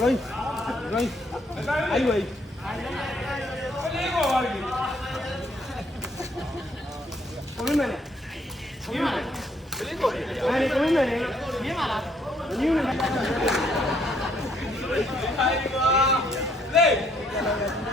ရိုင်းရိုင်းအဲ့ဝေးကိုမင်းမနဲ့ကိုမင်းမနဲ့ဘယ်လေးကိုအဲ့ဒီကိုမင်းမနဲ့မြင်ပါလားမြင်နေဆက်ကြံလို့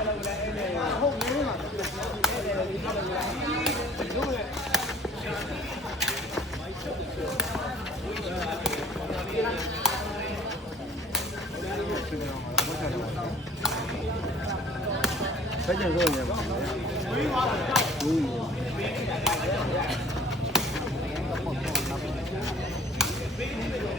再见，各位。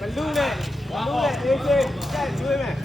Balloon it, balloon it, easy, get to him.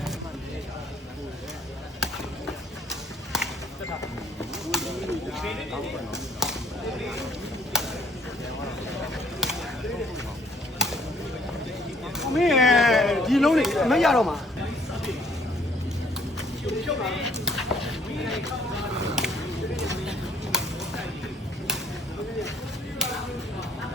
ဒီလုံးနေမရတော့မှာ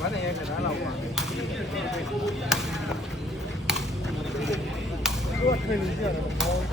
ဘာနဲ့ရခဏလောက်ပါတော့ထင်းနေကြတော့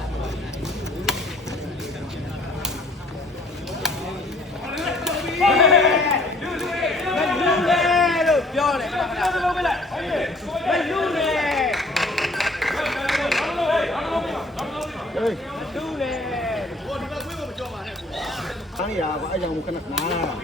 ခဏခဏလုံးပဲလိုက်မလူနဲ့ဟေးလူနဲ့ဟိုဒီမှာခွေးမကြောပါနဲ့။အားရပါအကြောင်းခဏခဏလာတာ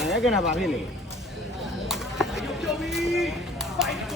။အဲကနဘာဖြစ်လဲ။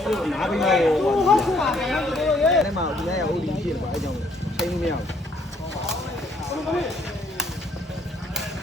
ဟုတ်နားပြီးတော့ဟုတ်ခုပါပဲ။အဲ့မှာဒီနေ့ရဟုတ်ဒီဖြစ်တယ်ပါအကြောင်းချိန်မရဘူး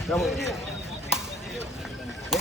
။တော့ဒီ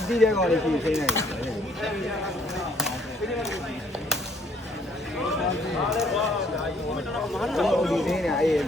တဲ့ကောင်လေးရှိချိန်နေတယ်ဟုတ်ဒီနေနေအေး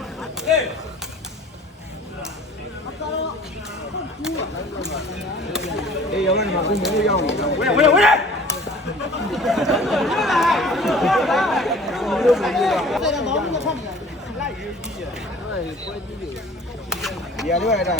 အေးရောင်းနေမှာကိုမိုးရောက်နေတော့ဝဲဝဲဝဲဒီရတော့အဲ့ဒါဝဲလည်းနေရောက်ရှာလိုက်ပါညိရတယ်အားကြပါနဲ့မာကြီးရဲ့မာကြီးအားကြတယ်ဟိုကတိုင်းအဲ့ 也六百张。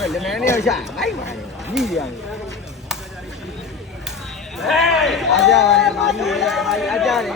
喂，里面你要下，哎呀妈呀，你呀！哎，阿娇，阿阿阿阿娇的。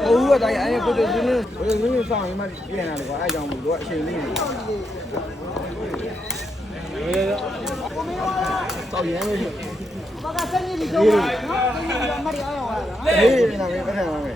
我饿着，哎呀，不对，你们，不对，你们上，你们别那里，我爱讲不多，心里。造园的。我看生意的就完，那没得要完了。没那没没那没。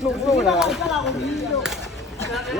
弄弄了。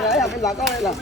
哎呀，没拿高来了。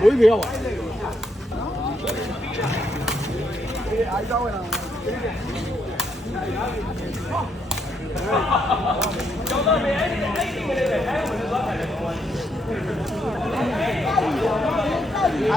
我也不要啊。哎，挨到了。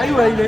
ஐவையிலே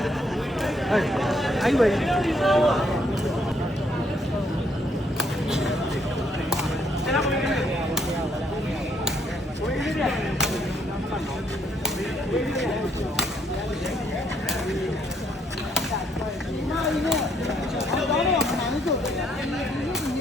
ஐவை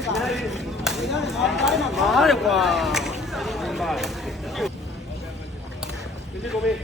Thank you. မားတယ်ကွာဒီဒီကိုမေး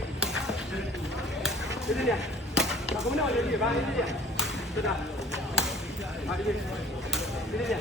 ဒီဒီညာဘာကမနာရေးဘာရေးဒီဒီဒါဟာဒီဒီဒီညာ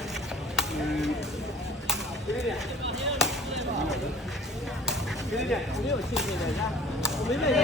ဒီဒီညာဒီဒီညာဒီကိုရှင်းနေတယ်ညာကိုမေးမေးဒီ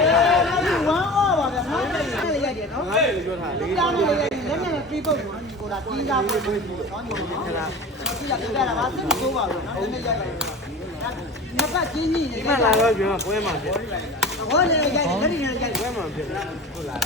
ဝမ်းအောပါဗျာနော်တက်လေးရိုက်တယ်နော်ငါလည်းပြောထားလေတောင်းနေရိုက် လက်နဲ့ပြေးပုတ်ကိုဒါတီးသားပုတ်ကိုနော်ညို့နော်ခလားဒီကပြတာပါစိတ်မဆိုးပါဘူးနော်လက်နဲ့ရိုက်တယ်နှစ်ပတ်ချင်းကြီးနေမှန်လာတော့ပြောပွဲမှာပြဟောနေရိုက်တယ်လက်နဲ့ရိုက်တယ်ပွဲမှာပြဟုတ်လား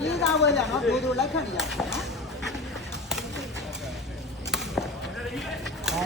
တီးသားဝဲကြနော်ဒိုဒိုလိုက်ခတ်နေရနော်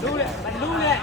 လူနဲ့လူနဲ့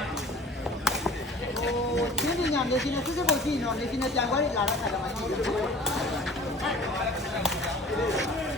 ဟိုချင်းပညာနေရှင်နဲ့စစ်စစ်ပုတ်ကြည့်နော်နေရှင်နဲ့ကြံခွဲလာတဲ့ခါကျမှကြည့်တယ်ဒီလို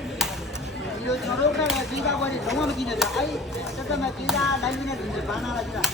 ကျွန်တော်တို့ကဒီကားကွက်တွေလုံးဝမကြည့်နဲ့ဗျအဲ့တက်တက်မဲ့ကြီးသားလိုင်းကြီးနဲ့ဒီဘာနာလာကြီးလား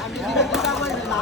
အဲ့ဒီဒီကားကွက်တွေမှာ